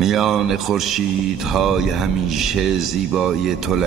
میان خورشیدهای همیشه زیبایی تو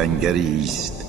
است.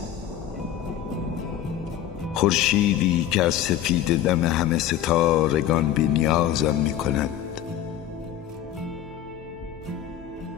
خورشیدی که از سفید دم همه ستارگان بی نیازم می کند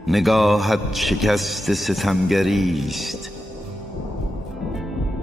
نگاهت شکست ستمگری است.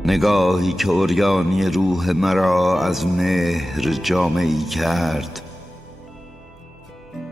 نگاهی که اوریانی روح مرا از مهر جامعی کرد.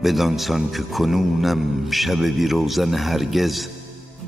بدانسان که کنونم شب بی روزن هرگز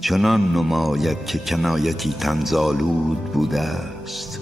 چنان نماید که کنایتی تنزالود بوده است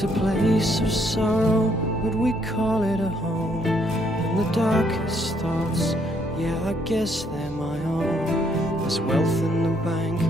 It's a place of sorrow but we call it a home And the darkest thoughts yeah I guess they're my own There's wealth in the bank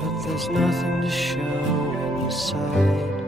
but there's nothing to show inside.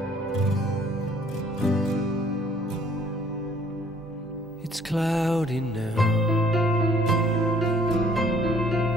It's cloudy now.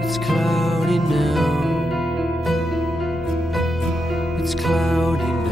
It's cloudy now. It's cloudy now.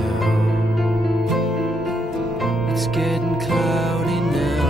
Getting cloudy now.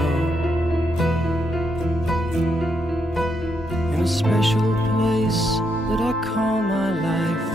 In a special place that I call my life.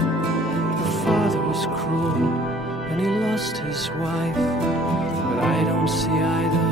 The father was cruel and he lost his wife. But I don't see either,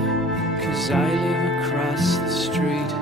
cause I live across the street.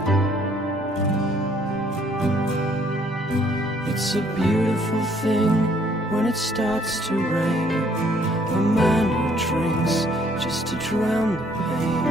It's a beautiful thing when it starts to rain. A man who drinks just to drown the pain.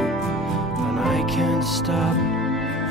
And I can't stop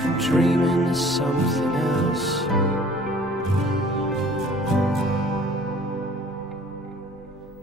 from dreaming of something else.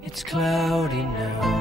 It's cloudy now.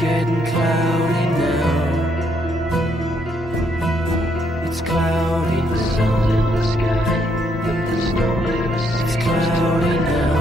getting cloudy now. It's cloudy. The sun's in the sky, but the storm never It's cloudy now.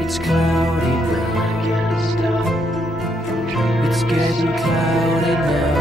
It's cloudy now. I can't stop from. It's getting cloudy now.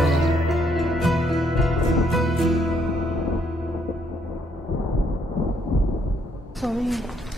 Sorry.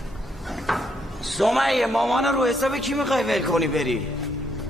سمیه مامان رو حساب کی می‌خوای ول کنی بری؟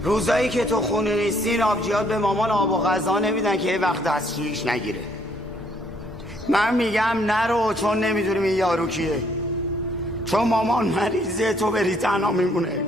روزایی که تو خونه نیستی آبجیات به مامان آب و غذا نمیدن که یه وقت دستشویش نگیره. من میگم نرو چون نمی‌دونیم این یارو کیه. چون مامان مریضه تو بری تنها میمونه.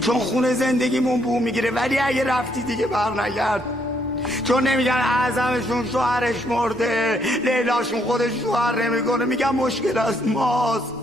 چون خونه زندگیمون بو می‌گیره ولی اگه رفتی دیگه بر نگرد. چون نمیگن اعظمشون شوهرش مرده لیلاشون خودش شوهر نمی‌کنه. میگن مشکل از ماست.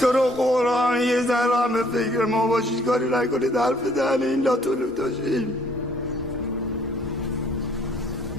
تو رو قرآن یه ذره هم به فکر ما باشید کاری نکنید حرف دهن این لاتونو داشتیم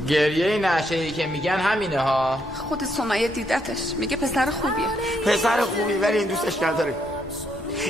گریه نشه ای که میگن همینه ها. خود سمیه دیدتش. میگه پسر خوبیه. پسر خوبی ولی این دوستش نداره.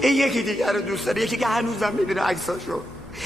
این یکی دیگر رو دوست داره یکی که هنوزم می‌بینه عکساشو.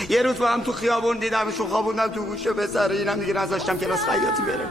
یه روز با هم تو خیابون دیدمشون خوابوندم تو گوشه پسر اینم دیگه نذاشتم کلاس خیاطی بره.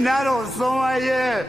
نرو سمیه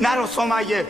نرو سمیه.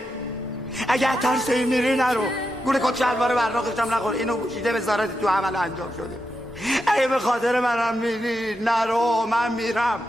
اگه ترسی میری نرو. گوره کت شلوار براقش هم نخور. اینو گوشیده وزارت تو عمل انجام شده. اگه به خاطر منم میری نرو من میرم.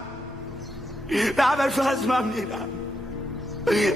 به همه از من میرم.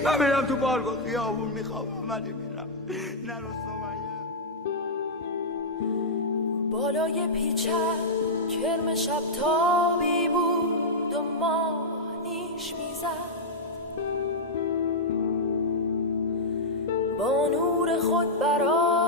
من میرم تو بارگاه خیابون میخوابم ولی میرم. نرو سمیه. بالای پیچه کرم شب تابی بود و ماه نیش می‌زد. خود برا.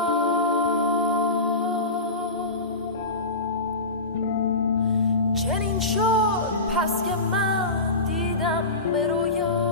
چنین شد پس که من دیدم به رویا.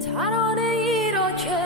ترانه ای را که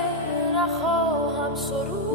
نخواهم سرود.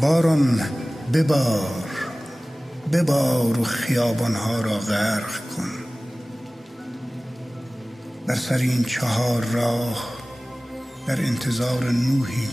باران ببار ببار و خیابانها را غرق کن. بر سر این چهار راه در انتظار نوحیم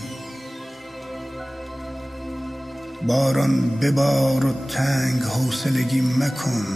باران ببار و تنگ حوصلگی مکن.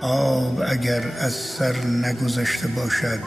آب اگر از سر نگذشته باشد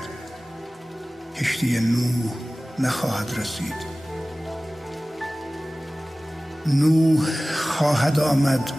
کشتی نوح نخواهد رسید. نوح خواهد آمد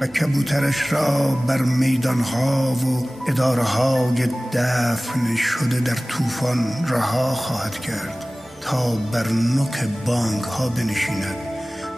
و کبوترش را بر میدانها و اداره های دفن شده در طوفان رها خواهد کرد تا بر نوک بانک ها بنشیند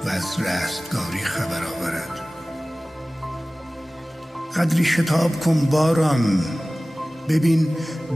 و از رستگاری خبر آورد. قدری شتاب کن باران. ببین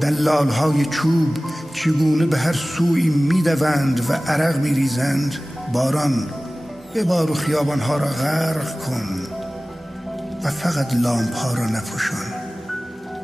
دلال های چوب چگونه به هر سوی می‌دوند و عرق میریزند. باران ببار و خیابان ها را غرق کن و فقط لامپ ها را نپوشان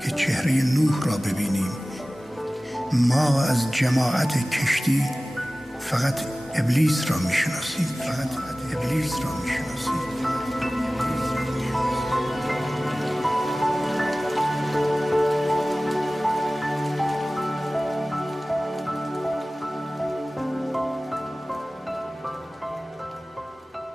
که چهره نوح را ببینیم. ما از جماعت کشتی فقط ابلیس را می‌شناسیم فقط ابلیس را می‌شناسیم.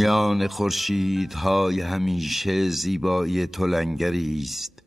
میان خورشیدهای همیشه زیبایی تو لنگری است.